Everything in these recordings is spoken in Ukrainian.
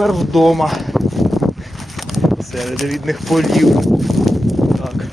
тепер вдома. Серед рідних полів. Так.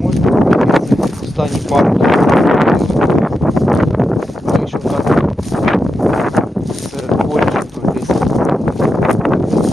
Можна останні пару. Вийшов так серед поля пройтися.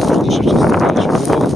Точніше, чесно кажучи, було.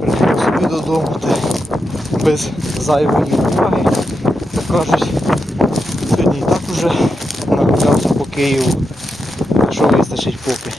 Прийшов собі додому без зайвої кажуть, сьогодні і так уже нагулявся по Києву. Що вистачить поки.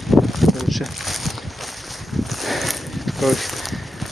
Коротше,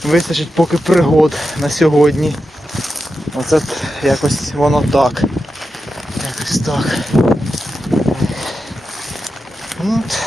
вистачить поки пригод на сьогодні. Оце якось воно так. Якось так. Ну, от.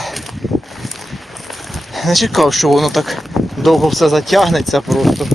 Не чекав, що воно так довго все затягнеться просто.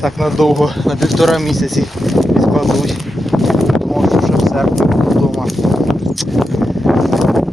Так надовго, на півтора місяці відкладуть. Думав, що вже в серпні вдома.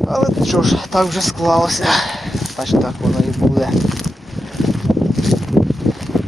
Але що ж, так вже склалося. Значить так воно і буде.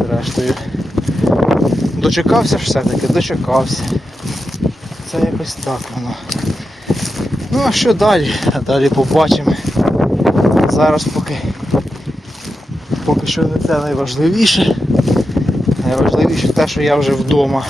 Зрештою. Дочекався ж все-таки, дочекався. Це якось так воно. Ну а що далі? А далі побачимо. Зараз поки поки що не це найважливіше. Найважливіше те, що я вже вдома.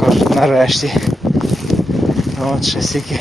Кажуть, нарешті. От ще стільки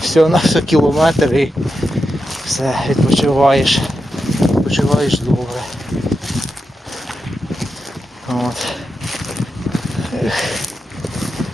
всього на все кілометр і все, відпочиваєш. Відпочиваєш добре. От.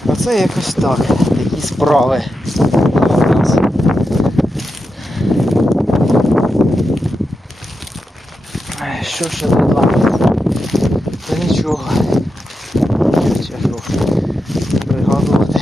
Оце якось так. Такі справи. Що ще додати? Нічого. Чесно, пригадувати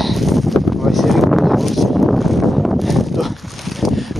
весь рік вдалося. То,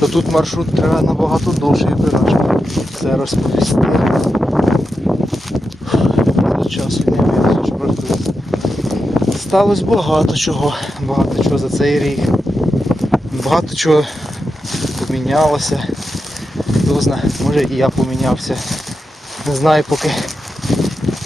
то тут маршрут треба набагато довший вираж. Все розповісти. За часу не вирішиш просто. Сталося багато чого, багато чого за цей рік. Багато чого помінялося. Хто може і я помінявся. Не знаю поки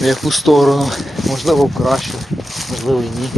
в яку сторону. Можливо в кращу, можливо і ні.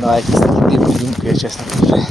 Да, якісь такі думки, я чесно кажу.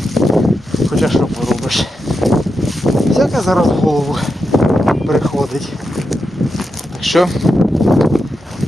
Хоча що поробиш. Всяке зараз в голову приходить. Так що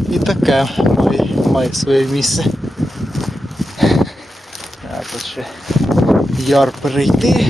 і таке має, має своє місце. Так, от ще яр перейти.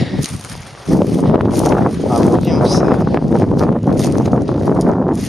А потім все.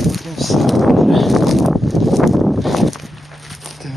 Потім все добре. Так.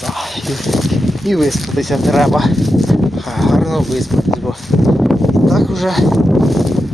Так, і, виспатися треба. Гарно виспатись, бо і так уже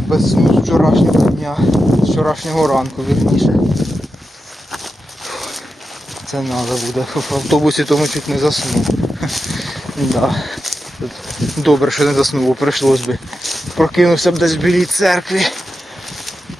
без сну з вчорашнього дня, з вчорашнього ранку вірніше. Це треба буде. В автобусі тому чуть не заснув. Да. Добре, що не заснув, бо прийшлось би. Прокинувся б десь в білій церкві.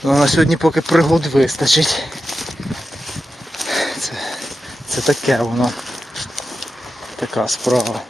Ну, на сьогодні поки пригод вистачить. Це, це таке воно. Така справа.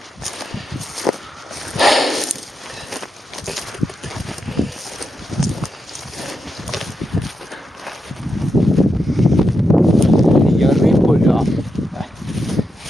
Яри поля.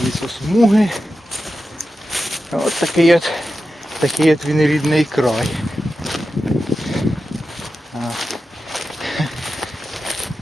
Лісосмуги. От такий от, такий от він рідний край.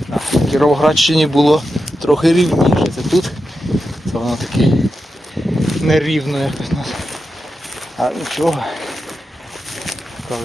На Кіровоградщині було трохи рівніше. Це тут це воно таке нерівно якось нас. А нічого. Коли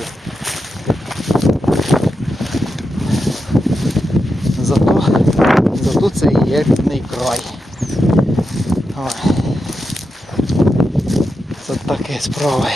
Зато, зато це і є рідний край. Ой. Це таке справи.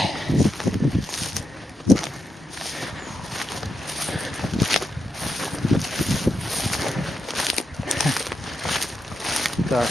Так,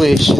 ближче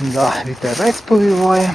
Да, вітерець повіває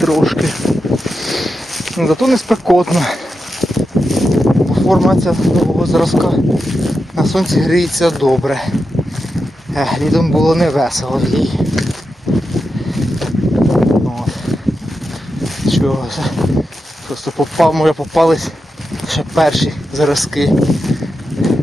трошки. Ну, Зато не спекотно. Бо форма ця нового зразка на сонці гріється добре. Літом було не весело їй. От. Чого? Просто попав, може попались ще перші зразки.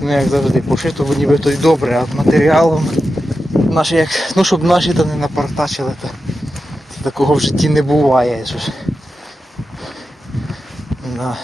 Ну як завжди, пошито бо нібито й добре, а матеріалом наші як. Ну щоб наші то не напартачили, то це такого в житті не буває. Що ж. Да.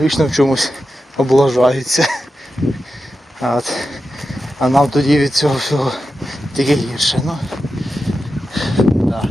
Вічно в чомусь облажаються. А, от. а нам тоді від цього всього тільки гірше. Ну, да.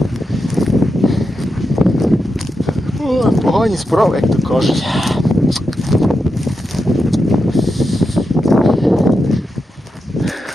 Погані справи, як то кажуть.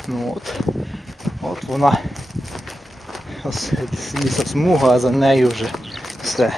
Ну от, от вона ось лісосмуга, а за нею вже все.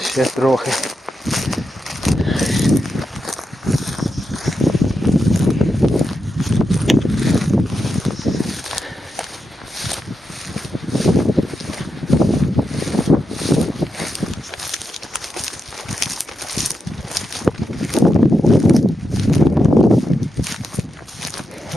Ще трохи.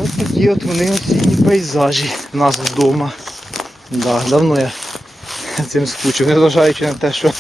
Ось такі от вони осінні пейзажі у нас вдома. Да, давно я цим скучив, незважаючи на те, що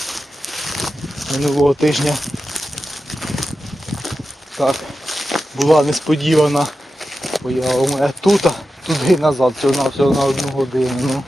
минулого тижня так була несподівана поява мене тут, туди і назад, всього на всього на одну годину. Ну.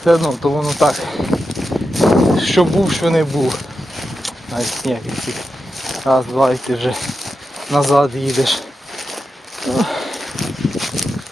Все одно, то воно так. Що був, що не був. Навіть ніяких цих раз, два і ти вже назад їдеш.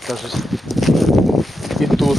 Кажуть, і тут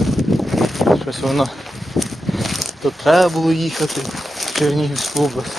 щось воно то треба було їхати в Чернігівську область.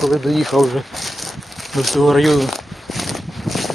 Коли доїхав вже до цього району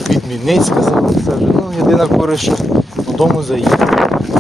відмінець сказав, це ну єдина користь, що додому заїхав.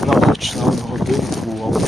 На хоч на одну годину бував.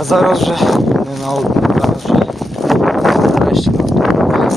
А зараз вже не на одну, зараз вже нарешті на одну.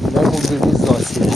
Демобілізація.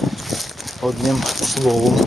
Одним словом.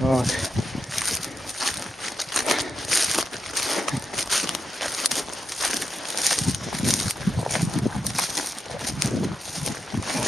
От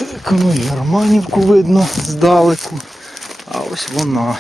так. Ну і Романівку видно здалеку. А ось вона,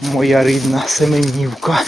моя рідна Семенівка.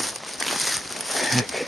Так.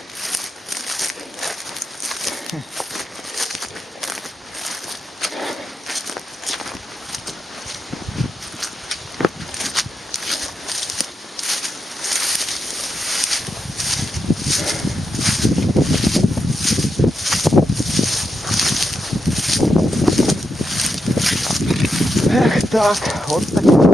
Так, от таке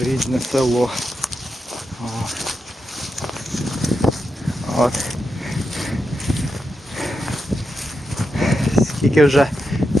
рідне село. От. Скільки вже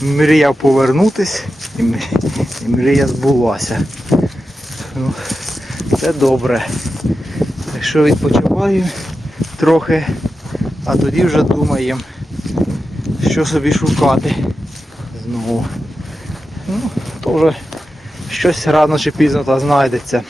мріяв повернутись і, мрія збулася. Ну, це добре. Якщо відпочиваю трохи, а тоді вже думаємо, що собі шукати знову. Ну, то вже щось рано чи пізно та знайдеться.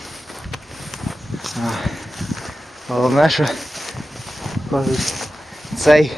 Головне, що кажуть, цей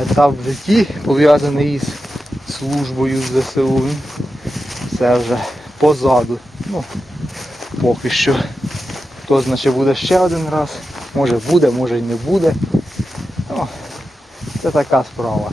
етап в житті пов'язаний із службою в ЗСУ. Все вже позаду. Ну, поки що. Хто значить буде ще один раз. Може буде, може й не буде. Ну, це така справа.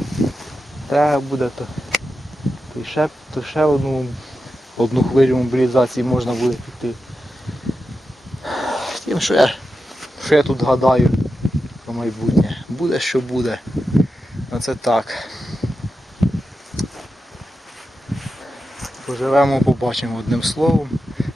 Треба буде то то ще, то ще одну, одну хвилю мобілізації можна буде піти. Тим, що я, що я тут гадаю про майбутнє. Буде, що буде. Оце так. Поживемо, побачимо одним словом.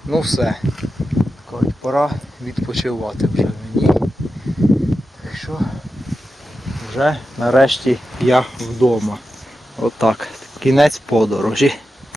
Ну все. Кажуть, пора відпочивати вже мені. Так що вже нарешті я вдома. Отак. Кінець подорожі.